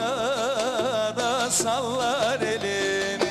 motora da sallar elini.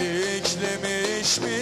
İliklemiş mi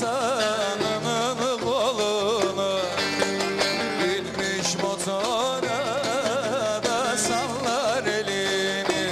tanımın kolunu. Binmiş motora da sallar elini.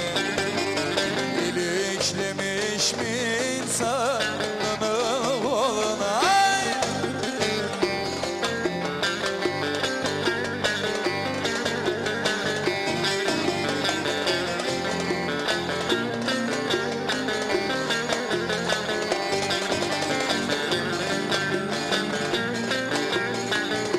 İliklemiş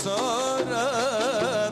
Binmiş motora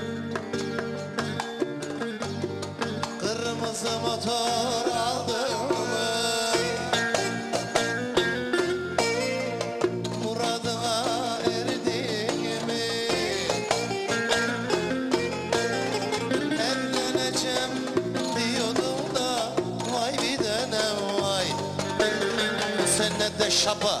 de şapa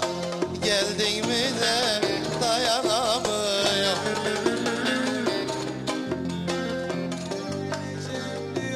Geldin mi de dayanamıyorum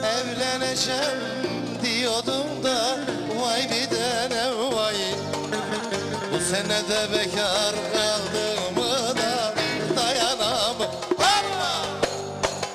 Evleneceğim diyordum da vay bir tane vay. Bu sene de bekar kaldığımı da dayanamam Ama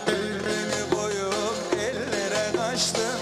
Beni boyum ellere kaçtım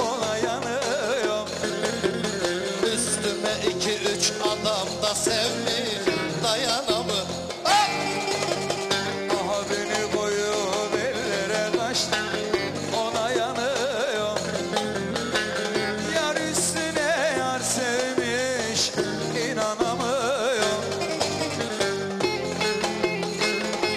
Ona yanıyorum. Üstüme iki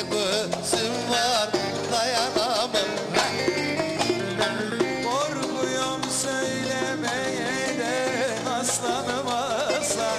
gözüm var? Dayanamam Korkuyorum söylemeye de aslanım aslan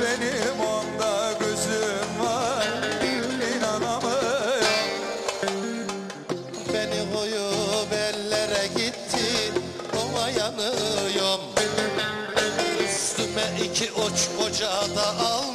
Benim onda gözüm var. İnanamıyorum. Beni koyup ellere gitti. Ona yanıyorum. Üstüme iki uç koca da almış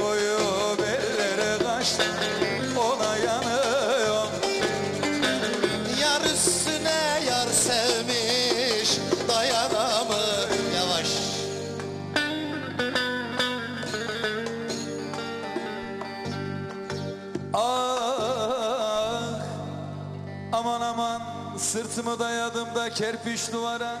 sırtımı dayadım da kerpiç duvara.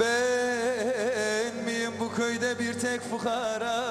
Ben miyim bu köyde bir tek fukara?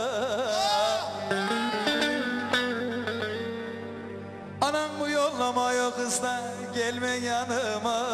Anam bu yollama yok kızlar gelme yanıma.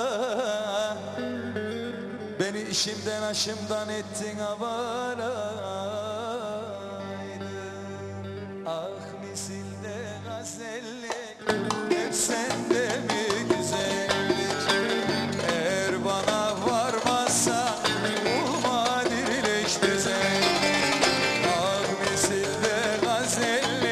Beni işimden aşımdan ettin avara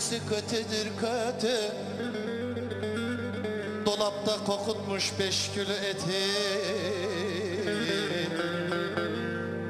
Kötüsü kötüdür kötü Dolapta kokutmuş beş kilo eti.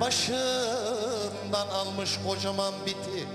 Başından almış kocaman biti.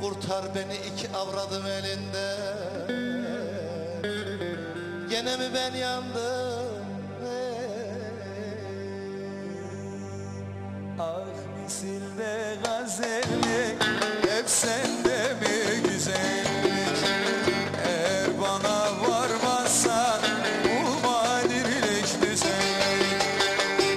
Kurtar beni iki avradım elinden. Gene mi ben yandım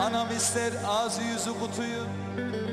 Anam ister ağzı yüzü kutuyu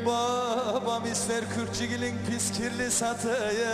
Babam ister kürkçigilin pis kirli satıyı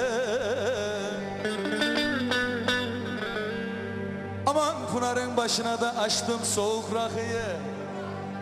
Aman Pınar'ın başına da açtım soğuk rakıyı.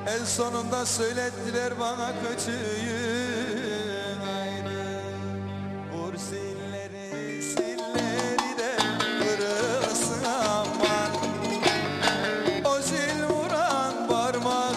En sonunda söylettiler bana kötüyü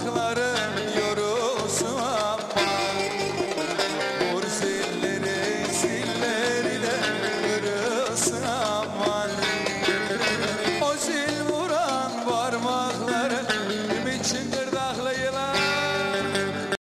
kırılsın